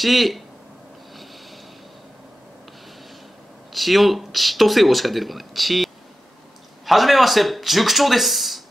ち千代千歳王しか出てこない。ち。はじめまして塾長です。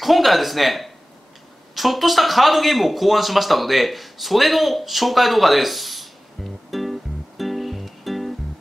今回はですねちょっとしたカードゲームを考案しましたのでそれの紹介動画です。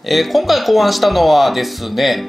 えー、今回考案したのはですね、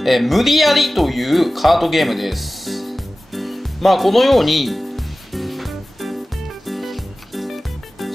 えー、無理やりというカードゲームです。まあこのように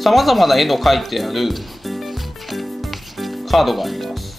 さまざまな絵の描いてあるカードがあります。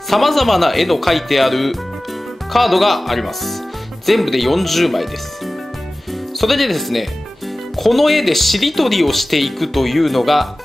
さまざまな絵の描いてあるカードがあります。全部で40枚です。それでですねこの絵でしりとりをしていくというのが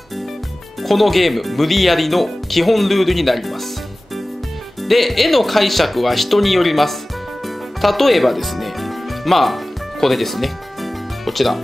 このゲーム無理やりの基本ルールになります。で絵の解釈は人によります。例えばですねまあこれですね。こちら。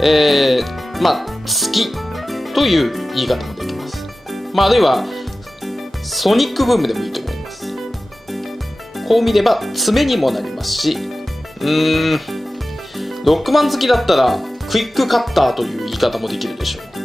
えー、まあ月という言い方もできます。まああるいはソニックブームでもいいと思います。こう見れば爪にもなりますしうーんロックマン好きだったらクイックカッターという言い方もできるでしょう。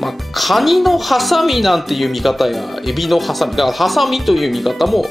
まあカニのハサミなんていう見方やエビのハサミだからハサミという見方も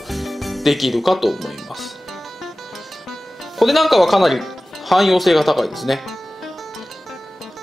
できるかと思います。これなんかはかなり汎用性が高いですね。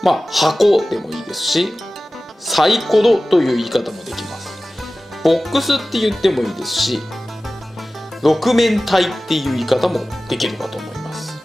まあ箱でもいいですしサイコロという言い方もできます。ボックスって言ってもいいですし六面体っていう言い方もできるかと思います。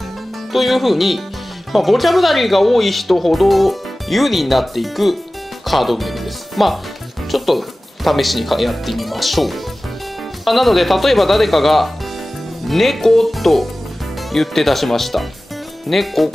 というふうに、まあ、ボキャブラリーが多い人ほど有利になっていくカードゲームです。まあちょっと試しにやってみましょう。なので例えば誰かが「猫」と言って出しました。猫。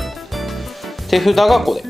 手札がこれ。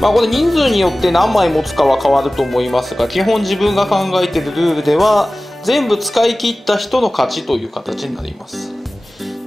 まあこれ人数によって何枚持つかは変わると思いますが基本自分が考えてるルールでは全部使い切った人の勝ちという形になります。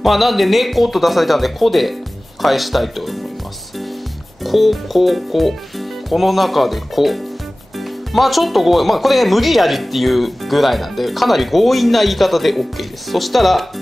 まあなんで猫と出されたんで「こ」で返したいと思います。こうこうこうこの中でこう。まあちょっとこう、まあ、これ、ね、無理やりっていうぐらいなんでかなり強引な言い方で OK です。そしたら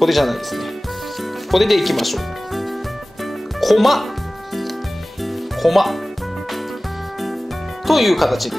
これじゃないですね。これでいきましょう。コマ。コマ。という形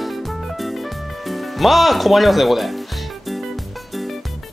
まあ困りますねこれ。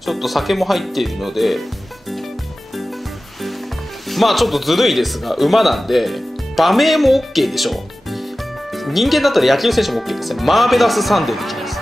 ちょっと酒も入っているので。まあちょっとずるいですが馬なんで馬名も OK でしょう。人間だったら野球選手も OK ですね。マーベラスサンデーできます。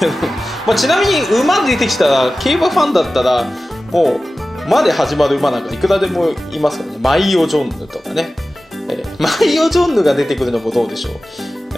まあちなみに馬出てきたら競馬ファンだったらもう「馬」で始まる馬なんかいくらでもいますからね。マイオ・ジョンヌとかね、えー、マイオ・ジョンヌが出てくるのもどうでしょ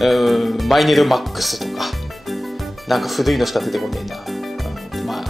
う。うんマイネル・マックスとか。なんか古いのしか出てこねえな、うん、まあ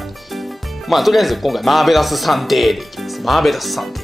まあとりあえず今回マーベラスサンデーでいきます。マーベラスサンデー。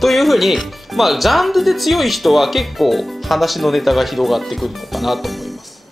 というふうにまあジャンルで強い人は結構話のネタが広がってくるのかなと思います。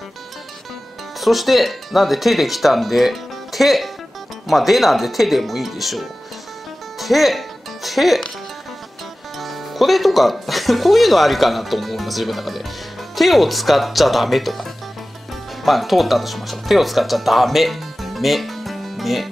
そしてなんで手できたんで手まあでなんで手でもいいでしょう。手手これとか こういうのありかなと思います自分の中で。手を使っちゃダメとかまあ通ったとしましょう。手を使っちゃダメ。目目。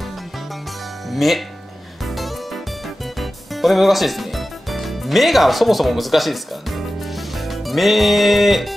目。これ難しいですね。目がそもそも難しいですからね。目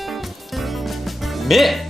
目。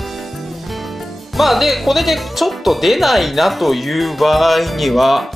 まあでこれでちょっと出ないなという場合には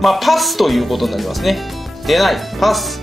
まあパスということになりますね。出ない。パス。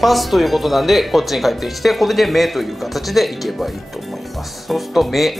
パスということなんでこっちに帰ってきてこれで目という形でいけばいいと思います。そうすると目。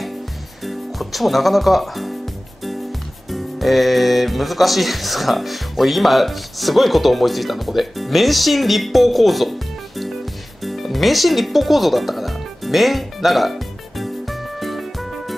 こっちもなかなか、えー、難しいですが俺今すごいことを思いついたのこれ免震立法構造。免震立法構造だったかな。免なんか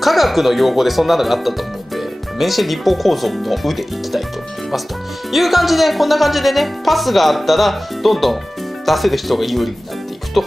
科学の用語でそんなのがあったと思うんで免震立法構造の「う」でいきたいと思いますと。いう感じでこんな感じでねパスがあったらどんどん出せる人が有利になっていくと。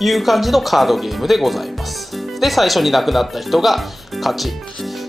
いう感じのカードゲームでございます。で最初に亡くなった人が勝ち。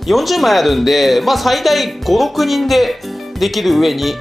40枚あるんで、まあ、最大56人でできる上に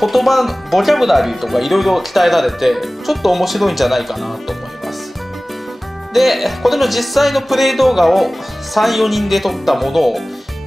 言葉ボキャブラリーとかいろいろ鍛えられてちょっと面白いんじゃないかなと思います。でこれの実際のプレイ動画を34人で撮ったものを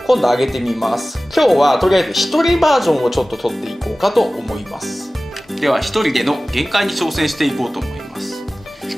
今度上げてみます。今日はとりあえず1人バージョンをちょっと撮っていこうかと思います。では1人での限界に挑戦していこうと思います、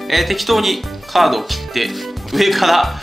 えー、適当にカードを切って上から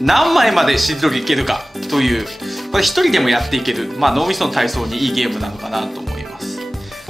何枚までしりとりいけるか。というこれ1人でもやっていける、まあ、脳みその体操にいいゲームなのかなと思います。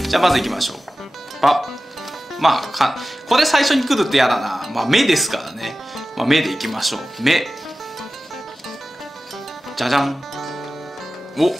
じゃあまずいきましょう。あまあかこれ最初に来るって嫌だな。まあ目ですからね、まあ、目でいきましょう。目。じゃじゃん。お。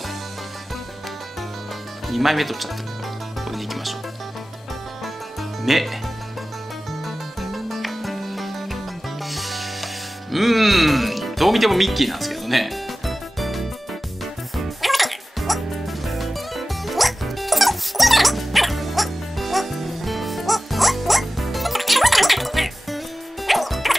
2枚目取っちゃってるこれでいきましょう。目。うん。どう見てもミッキーなんですけどね。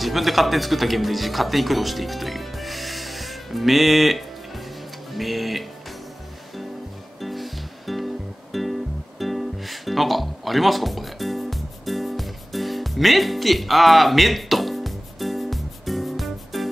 自分で勝手に作ったゲームで勝手に駆動していくという。目目なんかありますかこれ。メッティあーメット。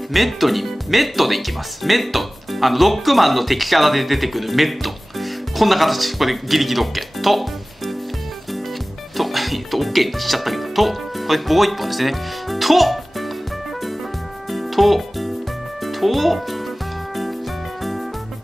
メットにメットでいきます。メット。あのロックマンの敵キャラで出てくるメット。こんな形。これギリギリ OK と。と、えっと、OK にしちゃったけど。と。これもう一本ですね。と。とと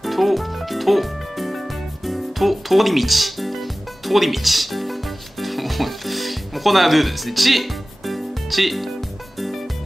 ととと通り道。通り道。もうこんなルールですね。ちち。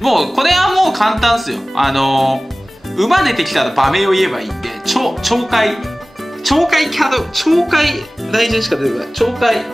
もうこれはもう簡単ですよ。あの馬出てきたら場面を言えばいいんで超懲戒。懲戒キャド懲戒大臣しか出てこない。懲戒。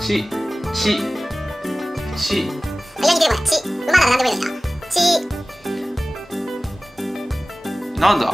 ちち。ち。親に出てこないち馬なら何でもいいですか？ち。なんだ？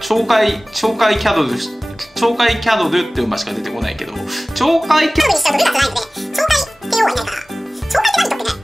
懲戒懲戒キャドル懲戒キャドルって馬しか出てこないけど。懲戒キャドル。にしたらルがないので懲戒帝王はいないから懲戒って何とってない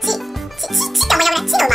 ちちちってあんまり読めないちの馬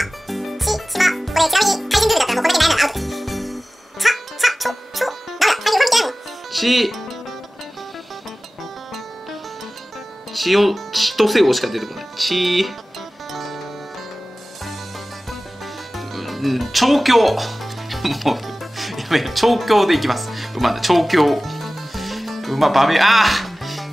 ちちまこれちなみに対戦ルールだったらもうこれだけないのらアウトちゃちゃちょちょなんだ最後関係ないのち血を血とせよしか出てこない血調教。もうやめよ調教でいきます。馬だ調教。馬場面あ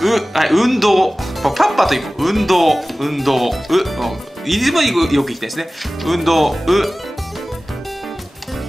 うあ運動。パッパといこう運動。運動。うリズムよくいきたいですね。運動。う。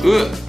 う。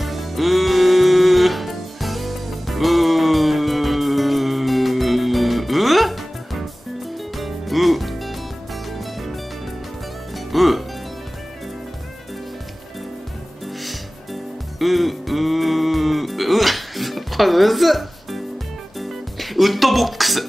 これむずウッドボックス。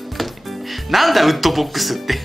なんだウッドボックスって。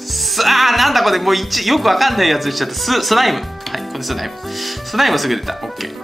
さあなんだこれもう一よくわかんないやつにしちゃった。ススライム。はいこれスライム。スライムすぐ出た。オッケー。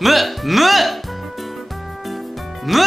むむむむ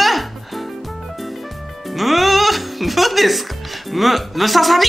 むですか。むむささび。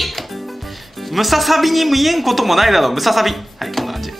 むささびに見えんこともないだろう。むささび。はいこんな感じ。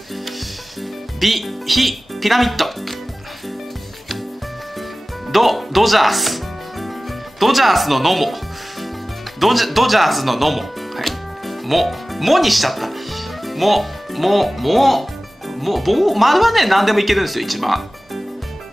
ビヒピラミッド。ドジャース。ドジャースのノモドジドジャースのノモはい。ももにしちゃった。ももももも丸はね何でもいけるんですよ一番。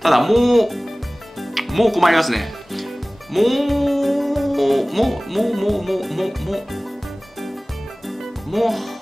ただもうもう困りますね。もうもうもうもうもうもうもうもう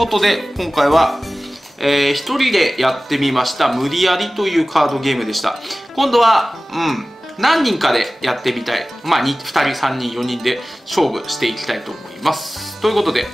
ことで今回は、えー、一人でやってみました無理やりというカードゲームでした。今度はうん何人かでやってみたい。まあ 2, 2人3人4人で勝負していきたいと思います。ということで、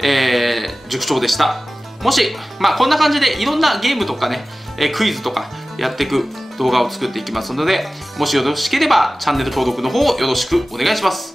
えー、塾長でした。もし、まあ、こんな感じでいろんなゲームとかね、えクイズとかやっていく動画を作っていきますのでもしよろしければチャンネル登録の方よろしくお願いします。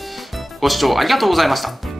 ご視聴ありがとうございました。